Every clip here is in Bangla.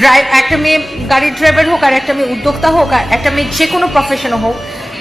ড্রাইভ একটা মেয়ে গাড়ির ড্রাইভার হোক আর একটা মেয়ে উদ্যোক্তা হোক আর একটা মেয়ে যে কোনো প্রফেশন হোক,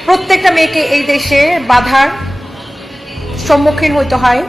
প্রত্যেকটা মেয়েকে এই দেশে বাধার সম্মুখীন হইতে হয়।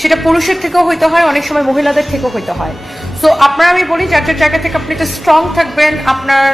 সেটা পুরুষের থেকেও হইতে হয়, অনেক সময় মহিলাদের থেকেও হইতে হয়। সো আপনার আমি বলি, যার যার জায়গা থেকে আপনি একটু স্ট্রং থাকবেন, আপনার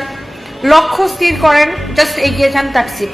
লক্ষ্য স্থির করেন জাস্ট এগিয়ে যান দ্যাটস ইট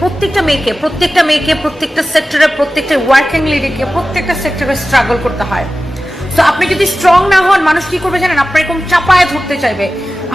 প্রত্যেকটা মেয়েকে প্রত্যেকটা মেয়েকে, প্রত্যেকটা সেক্টরে প্রত্যেকটা ওয়ার্কিং লেডিকে প্রত্যেকটা সেক্টরে স্ট্রাগল করতে হয়। তো আপনি যদি স্ট্রং না হন, মানুষ কি করবে জানেন? আপনার এরকম চাপায় ধরতে চাইবে।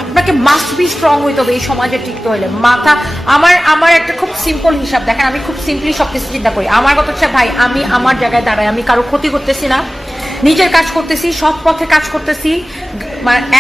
আপনাকে মাস্ট বি স্ট্রং হইতে হবে, এই সমাজে টিকতে হলে মাথা, আমার আমার একটা খুব সিম্পল হিসাব। দেখেন, আমি খুব সিম্পলি সব কিছু চিন্তা করি। আমার কথা হচ্ছে, ভাই, আমি আমার জায়গায় দাঁড়াই, আমি কারও ক্ষতি করতেছি না। নিজের কাজ করতেছি সব পথে কাজ করতেছি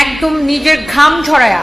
একদম নিজের ঘাম ঝরায়া।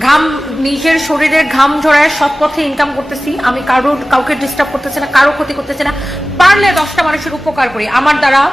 ঘাম, নিজের শরীরের ঘাম ঝরায় সৎ পথে ইনকাম করতেছি। আমি কারোর কাউকে ডিস্টার্ব করতেছি না, কারও ক্ষতি করতেছি না। পারলে দশটা মানুষের উপকার করি। আমার দ্বারা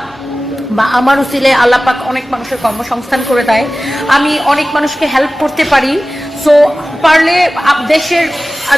বা আমার উচিলে আল্লাপাক অনেক মানুষের কর্মসংস্থান করে দেয়। আমি অনেক মানুষকে হেল্প করতে পারি। সো পারলে দেশের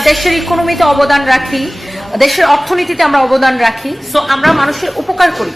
দেশের ইকোনমিতে অবদান রাখি। দেশের অর্থনীতিতে আমরা অবদান রাখি। সো আমরা মানুষের উপকার করি।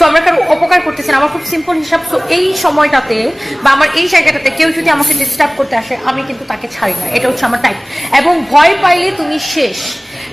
সো আমরা কারও উপকার করতেছি না, আমার খুব সিম্পল হিসাব। সো এই সময়টাতে বা আমার এই জায়গাটাতে কেউ যদি আমাকে ডিস্টার্ব করতে আসে, আমি কিন্তু তাকে ছাড়ি না। এটা হচ্ছে আমার টাইপ এবং ভয় পাইলে তুমি শেষ।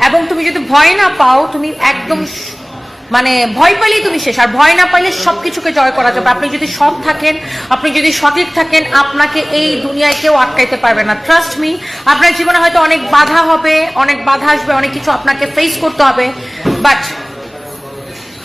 এবং তুমি যদি ভয় না পাও, তুমি একদম মানে ভয় পাইলেই তুমি শেষ। আর ভয় না পাইলে সবকিছুকে জয় করা যাবে। আপনি যদি সৎ থাকেন, আপনি যদি সঠিক থাকেন, আপনাকে এই দুনিয়ায় কেউ আটকাইতে পারবে না। ট্রাস্ট মি আপনার জীবনে হয়তো অনেক বাধা হবে, অনেক বাধা আসবে, অনেক কিছু আপনাকে ফেস করতে হবে। But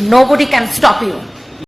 nobody can stop you